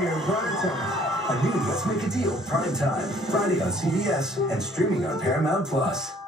prime time. A new Let's Make a Deal prime time. Friday on CBS and streaming on Paramount Plus.